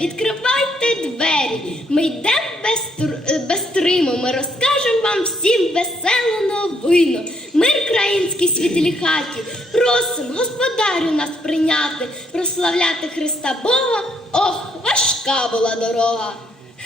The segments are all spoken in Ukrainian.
Відкривайте двері. Ми йдемо без, е, без триму, ми розкажемо вам всім веселу новину. Мир країнській світлій хаті. Просим господарю нас прийняти, прославляти Христа Бога. Ох, важка була дорога.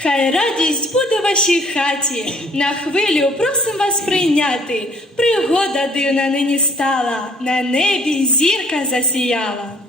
Хай радість буде вашій хаті. На хвилю просим вас прийняти. Пригода дивна нині стала, на небі зірка засіяла.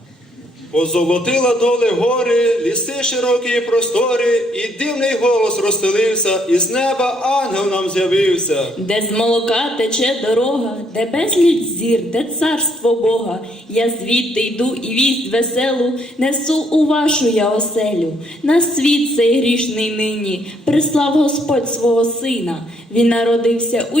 Позолотила доли гори, ліси широкі і простори, і дивний голос розстелився, і з неба ангел нам з'явився. Де з молока тече дорога, де безліч зір, де царство Бога. Я звідти йду і вість веселу несу у вашу я оселю. На світ цей грішний нині прислав Господь свого сина. Він народився у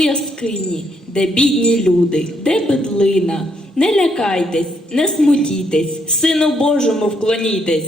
яскині, де бідні люди, де бедлина. Не лякайтесь, не смутітесь, Сину Божому вклонітесь.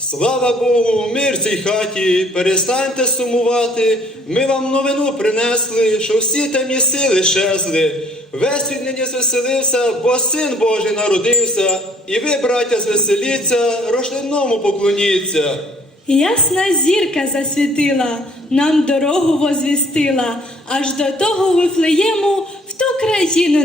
Слава Богу, мир цій хаті, перестаньте сумувати. Ми вам новину принесли, що всі темні сили щезли. Весь світ нині звеселився, бо син Божий народився. І ви, браття, звеселіться, рожденому поклоніться. Ясна зірка засвітила, нам дорогу возвістила, аж до того вифлеєму, ту країну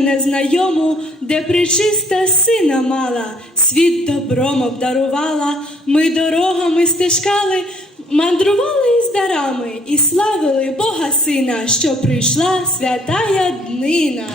незнайому, де причиста сина мала, світ добром обдарувала, ми дорогами стежкали, мандрували із дарами і славили Бога Сина, що прийшла святая днина.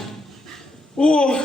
Ох,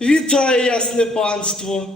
вітаю ясне панство,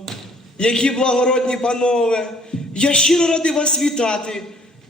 які благородні панове. Я щиро радий вас вітати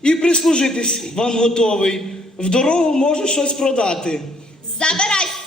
і прислужитись вам готовий. В дорогу можу щось продати. Забирайся,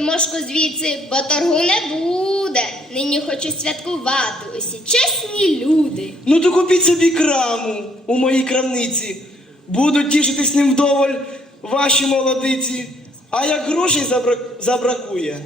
мошко, звідси, бо торгу не буде. Нині хочу святкувати усі чесні люди. Ну то купіть собі краму у моїй крамниці. Будуть тішитись ним вдоволь ваші молодиці. А як грошей забра- забракує,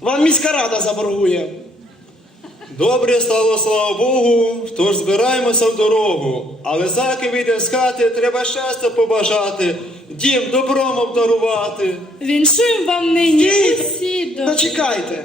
вам міська рада заборгує. Добре стало, слава Богу, тож збираємося в дорогу. Але заки вийдемо з хати, треба щастя побажати, дім добром обдарувати. Віншуємо вам нині Стійте! усі до. Та чекайте.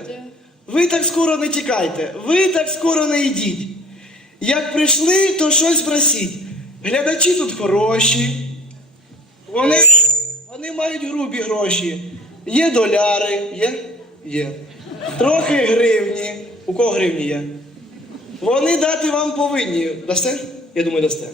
Ви так скоро не тікайте, ви так скоро не йдіть. Як прийшли, то щось просіть. Глядачі тут хороші. Вони, вони мають грубі гроші. Є доляри, є? Є. Трохи гривні. У кого гривні є? Вони дати вам повинні. Дасте? Я думаю, дасте.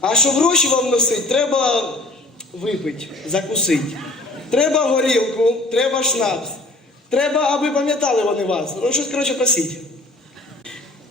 А щоб гроші вам носить, треба випити, закусити. Треба горілку, треба шнапс. Треба, аби пам'ятали вони вас. Ну, щось, коротше, просіть.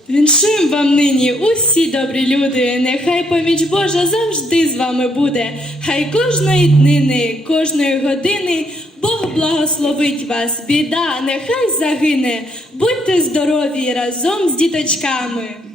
Віншуємо вам нині усі добрі люди, нехай поміч Божа завжди з вами буде. Хай кожної днини, кожної години Бог благословить вас, біда, нехай загине. Будьте здорові разом з діточками.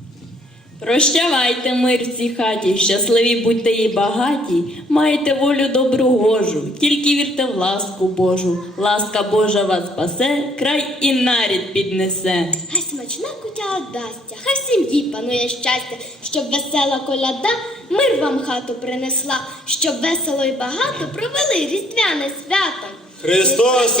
Прощавайте мир в цій хаті, щасливі будьте і багаті, маєте волю добру гожу, тільки вірте в ласку Божу. Ласка Божа вас спасе, край і нарід піднесе. Хай смачна кутя одасться, хай в сім'ї панує щастя, щоб весела коляда мир вам хату принесла, щоб весело і багато провели різдвяне свято. Христос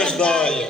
рождає,